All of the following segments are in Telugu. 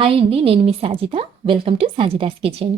హాయ్ అండి నేను మీ Sajitha. Welcome to Sajida's kitchen.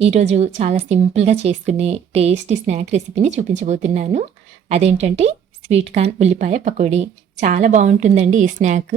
ఈరోజు చాలా సింపుల్గా చేసుకునే టేస్టీ స్నాక్ రెసిపీని చూపించబోతున్నాను. అదేంటంటే స్వీట్ కార్న్ ఉల్లిపాయ పకోడీ. చాలా బాగుంటుందండి ఈ స్నాక్.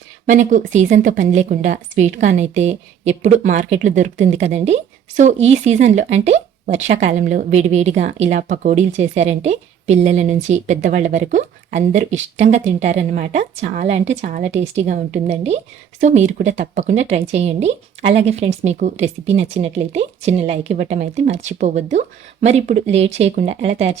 మనకు సీజన్తో పని లేకుండా స్వీట్ కార్న్ అయితే ఎప్పుడు మార్కెట్లో దొరుకుతుంది కదండి. సో ఈ సీజన్లో అంటే వర్షాకాలంలో వేడివేడిగా ఇలా పకోడీలు చేశారంటే పిల్లల నుంచి పెద్దవాళ్ళ వరకు అందరూ ఇష్టంగా తింటారనమాట చాలా అంటే చాలా టేస్టీగా ఉంటుందండి. సో మీరు కూడా తప్పకుండా ట్రై చేయండి. అలాగే ఫ్రెండ్స్ మీకు రెసిపీ నచ్చినట్లయితే చిన్న లైక్ ఇవ్వటం అయితే మర్చిపోవద్దు. మరి ఇప్పుడు లేట్ చేయకుండా ఎలా తయారు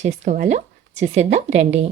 చేసుకోవాలో చూసేద్దాం రండి.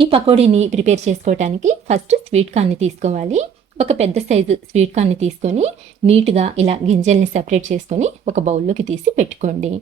ఈ పకోడీని ప్రిపేర్ చేసుకోవడానికి ఫస్ట్ స్వీట్ కార్న్ని తీసుకోవాలి. ఒక పెద్ద సైజు స్వీట్ కార్న్ని తీసుకొని నీట్గా ఇలా గింజల్ని సపరేట్ చేసుకొని ఒక బౌల్లోకి తీసి పెట్టుకోండి.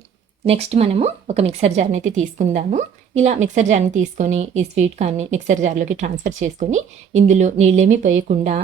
నెక్స్ట్ మనము ఒక మిక్సర్ జార్ని అయితే తీసుకుందాము. ఇలా మిక్సర్ జార్ని తీసుకొని ఈ స్వీట్ కార్న్ని మిక్సర్ జార్లోకి ట్రాన్స్ఫర్ చేసుకొని ఇందులో నీళ్ళేమీ పోయకుండా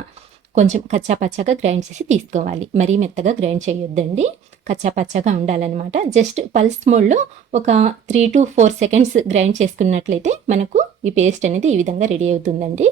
కొంచెం కచ్చా పచ్చాగా గ్రైండ్ చేసి తీసుకోవాలి. మరీ మెత్తగా గ్రైండ్ చేయొద్దండి. కచ్చా పచ్చాగా ఉండాలన్నమాట. జస్ట్ పల్స్ మోడ్లో ఒక three to four seconds grind చేసుకున్నట్లయితే మనకు ఈ పేస్ట్ అనేది ఈ విధంగా రెడీ అవుతుందండి.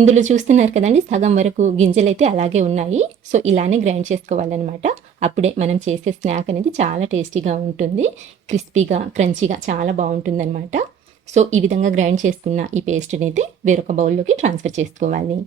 ఇందులో చూస్తున్నారు కదండి సగం వరకు గింజలు అయితే అలాగే ఉన్నాయి. సో ఇలానే గ్రైండ్ చేసుకోవాలన్నమాట. అప్పుడే మనం చేసే స్నాక్ అనేది చాలా టేస్టీగా ఉంటుంది. క్రిస్పీగా క్రంచీగా చాలా బాగుంటుందన్నమాట. సో ఈ విధంగా గ్రైండ్ చేసుకున్న ఈ పేస్ట్ని అయితే వేరొక బౌల్లోకి ట్రాన్స్ఫర్ చేసుకోవాలి.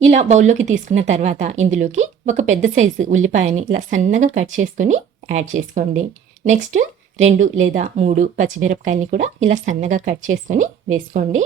ఇలా బౌల్లోకి తీసుకున్న తర్వాత ఇందులోకి ఒక పెద్ద సైజు ఉల్లిపాయని ఇలా సన్నగా కట్ చేసుకొని యాడ్ చేసుకోండి. నెక్స్ట్ రెండు లేదా మూడు పచ్చిమిరపకాయలని కూడా ఇలా సన్నగా కట్ చేసుకొని వేసుకోండి.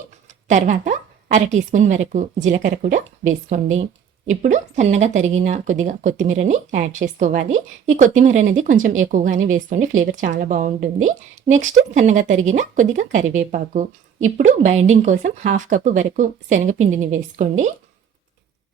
తర్వాత అర టీ స్పూన్ వరకు జీలకర్ర కూడా వేసుకోండి. ఇప్పుడు సన్నగా తరిగిన కొద్దిగా కొత్తిమీరని యాడ్ చేసుకోవాలి. ఈ కొత్తిమీర అనేది కొంచెం ఎక్కువగానే వేసుకోండి ఫ్లేవర్ చాలా బాగుంటుంది. నెక్స్ట్ సన్నగా తరిగిన కొద్దిగా కరివేపాకు. ఇప్పుడు బైండింగ్ కోసం హాఫ్ కప్పు వరకు శనగపిండిని వేసుకోండి.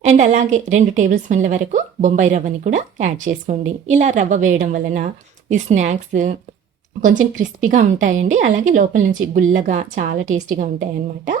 అండ్ అలాగే రెండు టేబుల్ స్పూన్ల వరకు బొంబాయి రవ్వని కూడా యాడ్ చేసుకోండి. ఇలా రవ్వ వేయడం వలన ఈ స్నాక్స్ కొంచెం క్రిస్పీగా ఉంటాయండి. అలాగే లోపల నుంచి గుల్లగా చాలా టేస్టీగా ఉంటాయన్నమాట.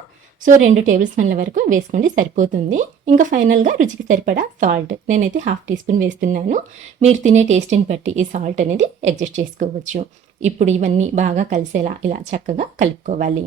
సో రెండు టేబుల్ స్పూన్ల వరకు వేసుకోండి సరిపోతుంది. ఇంకా ఫైనల్గా రుచికి సరిపడా సాల్ట్. నేనైతే హాఫ్ టీ స్పూన్ వేస్తున్నాను. మీరు తినే టేస్ట్ని బట్టి ఈ సాల్ట్ అనేది అడ్జస్ట్ చేసుకోవచ్చు. ఇప్పుడు ఇవన్నీ బాగా కలిసేలా ఇలా చక్కగా కలుపుకోవాలి.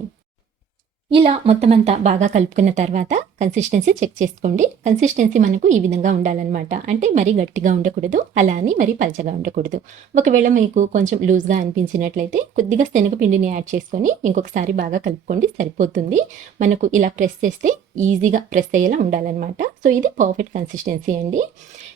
ఇలా మొత్తం అంతా బాగా కలుపుకున్న తర్వాత కన్సిస్టెన్సీ చెక్ చేసుకోండి. కన్సిస్టెన్సీ మనకు ఈ విధంగా ఉండాలన్నమాట. అంటే మరీ గట్టిగా ఉండకూడదు అలా అని మరీ పలచగా ఉండకూడదు. ఒకవేళ మీకు కొంచెం లూజ్గా అనిపించినట్లయితే కొద్దిగా శనగపిండిని యాడ్ చేసుకొని ఇంకొకసారి బాగా కలుపుకోండి సరిపోతుంది. మనకు ఇలా ప్రెస్ చేస్తే ఈజీగా ప్రెస్ అయ్యేలా ఉండాలన్నమాట. సో ఇది పర్ఫెక్ట్ కన్సిస్టెన్సీ అండి.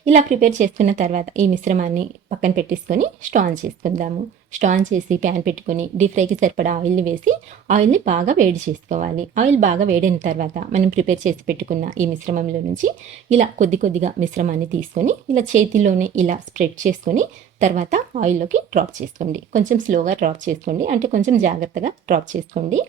ఇలా ప్రిపేర్ చేసుకున్న తర్వాత ఈ మిశ్రమాన్ని పక్కన పెట్టేసుకొని స్టాన్ చేసుకుందాము. స్టాన్ చేసి ప్యాన్ పెట్టుకొని డీప్ ఫ్రైకి సరిపడా ఆయిల్ని వేసి ఆయిల్ని బాగా వేడి చేసుకోవాలి. ఆయిల్ బాగా వేడైన తర్వాత మనం ప్రిపేర్ చేసి పెట్టుకున్న ఈ మిశ్రమంలో నుంచి ఇలా కొద్ది కొద్దిగా మిశ్రమాన్ని తీసుకొని ఇలా చేతిలోనే ఇలా స్ప్రెడ్ చేసుకొని తర్వాత ఆయిల్లోకి డ్రాప్ చేసుకోండి. కొంచెం స్లోగా డ్రాప్ చేసుకోండి. అంటే కొంచెం జాగ్రత్తగా డ్రాప్ చేసుకోండి.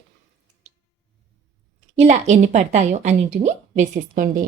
ఇలా ఎన్ని పడతాయో అన్నింటినీ వేసేసుకోండి.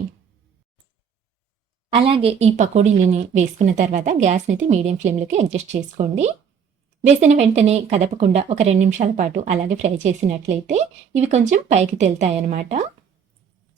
అలాగే ఈ పకోడీలని వేసుకున్న తర్వాత గ్యాస్ని అయితే మీడియం ఫ్లేమ్లోకి అడ్జస్ట్ చేసుకోండి. వేసిన వెంటనే కదపకుండా ఒక రెండు నిమిషాల పాటు అలాగే ఫ్రై చేసినట్లయితే ఇవి కొంచెం పైకి తేలుతాయి అన్నమాట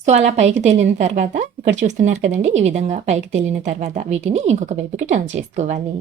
సో అలా పైకి తేలిన తర్వాత ఇక్కడ చూస్తున్నారు కదండి ఈ విధంగా పైకి తేలిన తర్వాత వీటిని ఇంకొక వైపుకి టర్న్ చేసుకోవాలి.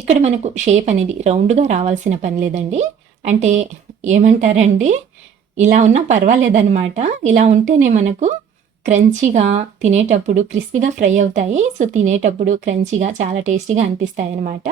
ఇక్కడ మనకు షేప్ అనేది రౌండ్గా రావాల్సిన పని లేదండి. అంటే ఏమంటారండి ఇలా ఉన్నా పర్వాలేదన్నమాట. ఇలా ఉంటేనే మనకు క్రంచీగా తినేటప్పుడు క్రిస్పీగా ఫ్రై అవుతాయి. సో తినేటప్పుడు క్రంచీగా చాలా టేస్టీగా అనిపిస్తాయి అనమాట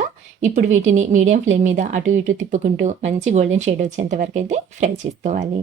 ఇప్పుడు వీటిని మీడియం ఫ్లేమ్ మీద అటు ఇటు తిప్పుకుంటూ మంచి గోల్డెన్ షేడ్ వచ్చేంత వరకు అయితే ఫ్రై చేసుకోవాలి.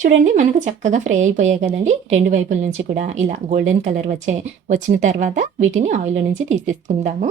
చూడండి మనకు చక్కగా ఫ్రై అయిపోయాయి కదండి. రెండు వైపుల నుంచి కూడా ఇలా గోల్డెన్ కలర్ వచ్చే వచ్చిన తర్వాత వీటిని ఆయిల్ నుంచి తీసేసుకుందాము.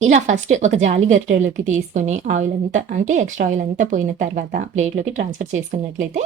ఇలా ఫస్ట్ ఒక జాలి గరిటెలోకి తీసుకొని ఆయిల్ అంతా అంటే ఎక్స్ట్రా ఆయిల్ అంతా పోయిన తర్వాత ప్లేట్లోకి ట్రాన్స్ఫర్ చేసుకున్నట్లయితే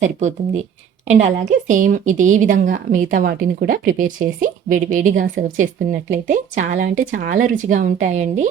సరిపోతుంది. అండ్ అలాగే సేమ్ ఇదే విధంగా మిగతా వాటిని కూడా ప్రిపేర్ చేసి వేడివేడిగా సర్వ్ చేసుకున్నట్లయితే చాలా అంటే చాలా రుచిగా ఉంటాయండి.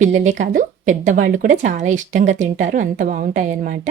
పిల్లలే కాదు పెద్దవాళ్ళు కూడా చాలా ఇష్టంగా తింటారు. అంత బాగుంటాయి అన్నమాట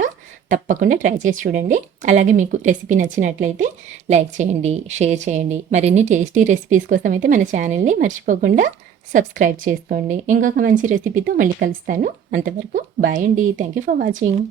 తప్పకుండా ట్రై చేసి చూడండి. అలాగే మీకు రెసిపీ నచ్చినట్లయితే లైక్ చేయండి షేర్ చేయండి. మరిన్ని టేస్టీ రెసిపీస్ కోసం అయితే మన ఛానల్ని మర్చిపోకుండా సబ్స్క్రైబ్ చేసుకోండి. ఇంకొక మంచి రెసిపీతో మళ్ళీ కలుస్తాను. అంతవరకు బాయ్ అండి. Thank you for watching.